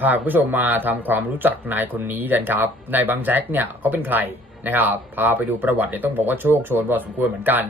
พาคุณผู้ชมมาทำความรู้จักนายคนนี้กันครับนายบางแจ็คเนี่ยเขาเป็นใครนะครับพาไปดูประวัติเนี่ยต้องบอกว่าโชคโชนพอสมควรเหมือนกัน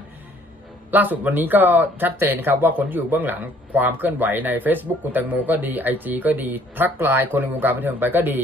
ล่าสุดวันนี้ก็ชัดเจนครับว่าคนที่อยู่เบื้องหลังความเคลื่อนไหวใน Facebook คุณแตงโมก็ดี IG ก็ดีทักไลน์คนในวงการบันเทิงไปก็ดี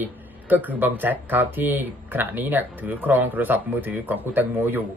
ก็คือบางแจ็คครับที่ขณะนี้เนี่ยถือครองโทรศัพท์มือถือของคุณแตงโมอยู่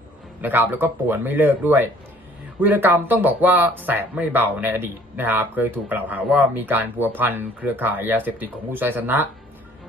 นะครับแล้วก็ป่วนไม่เลิกด้วย วีรกรรมต้องบอกว่าแสบไม่เบาในอดีตนะครับ เคยถูกกล่าวหาว่ามีการพัวพันเครือข่ายยาเสพติดของผู้ชายสนะ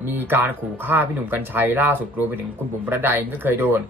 มีการขู่ฆ่าพี่หนุ่มกัญชัยล่าสุดรวมไปถึงคุณบุ๋มประดาเองก็เคยโดน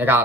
นะครับ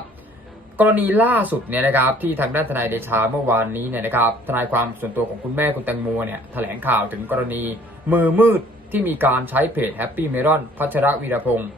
กรณีล่าสุดเนี่ยนะครับที่ทางด้านทนายเดชาเมื่อวานนี้เนี่ยนะครับทนายความส่วนตัวของคุณแม่คุณแตงโมเนี่ยแถลงข่าวถึงกรณีมือมืดที่มีการใช้เพจแฮปปี้เมรอนพัชระวีรพงศ์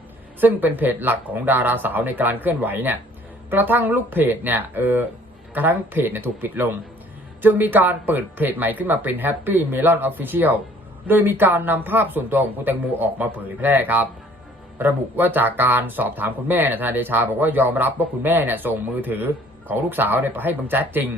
ซึ่งเป็นเพจหลักของดาราสาวในการเคลื่อนไหวเนี่ยกระทั่งลูกเพจเนี่ยเออ กระทั่งเพจเนี่ยถูกปิดลง จึงมีการเปิดเพจใหม่ขึ้นมาเป็น Happy Melon Official โดยมีการนำภาพส่วนตัวของคุณแตงโมออกมาเผยแพร่ครับ ระบุว่าจากการสอบถามคุณแม่เนี่ยทนายเดชาบอกว่ายอมรับว่าคุณแม่เนี่ยส่งมือถือของลูกสาวเนี่ยไปให้บังแจ๊กจริง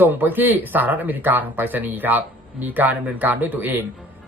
ส่งไปที่สหรัฐอเมริกาทางไปรษณีย์ครับ มีการดำเนินการด้วยตัวเอง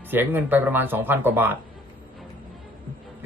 เสียเงินไปประมาณ 2,000 กว่าบาท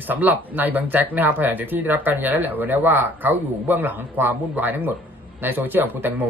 สำหรับนายบังแจ็คนะครับหลังจากที่ได้รับการยืนยันแล้วแหละวันนี้ว่าเขาอยู่เบื้องหลังความวุ่นวายทั้งหมด ในโซเชียลของคุณแตงโม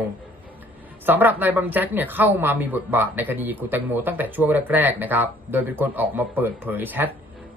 สำหรับนายบังแจ็คเนี่ยเข้ามามีบทบาทในคดีคุณแตงโมตั้งแต่ช่วงแรกๆนะครับ โดยเป็นคนออกมาเปิดเผยแชท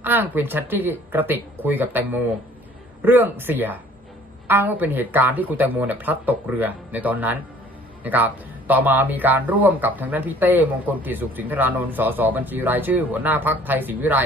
อ้างเป็นแชทที่กระติกคุยกับแตงโม เรื่องเสียอ้างว่าเป็นเหตุการณ์ที่คุณแตงโมเนี่ยพลัดตกเรือในตอนนั้นนะครับต่อมามีการร่วมกับทางด้านพี่เต้มงคลกิจสุขสินธารานนท์สสบัญชีรายชื่อ หัวหน้าพักไทยศรีวิไล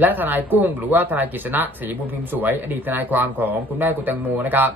และทนายกุ้ง หรือว่าทนายกฤษณะศรีบุญพิมพ์สวย อดีตทนายความของคุณแม่คุณแตงโมนะครับ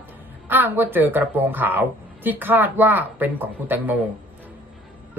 อ้างว่าเจอกระโปรงขาวที่คาดว่าเป็นของคุณแตงโม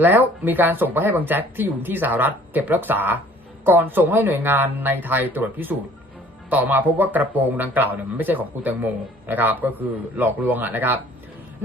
แล้วมีการส่งไปให้บางแจ็คที่อยู่ที่สหรัฐเก็บรักษา ก่อนส่งให้หน่วยงานในไทยตรวจพิสูจน์ ต่อมาพบว่ากระโปรงดังกล่าวเนี่ยมันไม่ใช่ของคุณแตงโมนะครับ ก็คือหลอกลวงอะนะครับ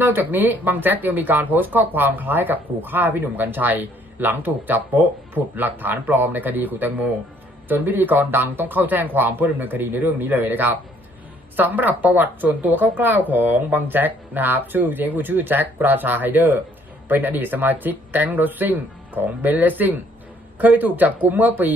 นอกจากนี้บางแจ็คยังมีการโพสต์ข้อความคล้ายกับขู่ฆ่าพี่หนุ่มกัญชัย หลังถูกจับโป๊ะผุดหลักฐานปลอมในคดีคุณแตงโม จนพิธีกรดังต้องเข้าแจ้งความเพื่อดำเนินคดีในเรื่องนี้เลยนะครับ สำหรับประวัติส่วนตัวคร่าวๆของบางแจ็คนะครับชื่อจริงคือชื่อแจ็คราชาไฮเดอร์ เป็นอดีตสมาชิกแก๊งรถซิ่งของเบนเลสซิ่งเคยถูกจับกุมเมื่อปี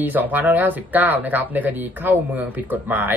2559 นะครับในคดีเข้าเมืองผิดกฎหมาย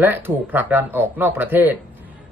และถูกผลักดันออกนอกประเทศ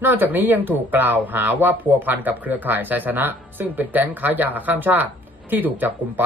นอกจากนี้ยังถูกกล่าวหาว่าพัวพันกับเครือข่ายไซสนะ ซึ่งเป็นแก๊งค้ายาข้ามชาติที่ถูกจับกุมไป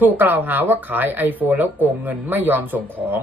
ถูกกล่าวหาว่าขาย iPhone แล้วโกงเงินไม่ยอมส่งของ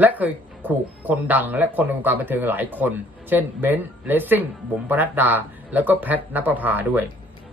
และเคย ขู่คนดังและคนในวงการบันเทิงหลายคน เช่นเบนซ์เลสซิ่งบุ๋มปนัดดา แล้วก็แพทนปภาด้วย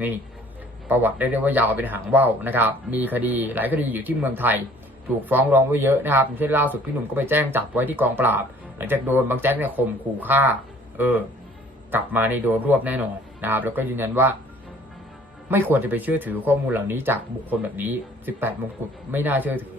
นี่ประวัติได้เรียกว่ายาวเป็นหางว่าวนะครับ มีคดีหลายคดีอยู่ที่เมืองไทย ถูกฟ้องร้องไว้เยอะนะครับเช่นล่าสุดพี่หนุ่มก็ไปแจ้งจับไว้ที่กองปราบ หลังจากโดนบางแจ๊กเนี่ยข่มขู่ฆ่า เออ กลับมาในโดนรวบแน่นอนนะครับ แล้วก็ยืนยันว่า ไม่ควรจะไปเชื่อถือข้อมูลเหล่านี้จากบุคคลแบบนี้ 18 มงกุฎไม่น่าเชื่อถือ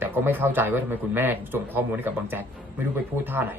แต่ก็ไม่เข้าใจว่าทำไมคุณแม่ส่งข้อมูลให้กับบางแจ็คไม่รู้ไปพูดท่าไหน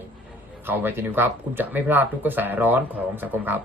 เขาไปจะนิวครับ คุณจะไม่พลาดทุกกระแสร้อนของสังคมครับ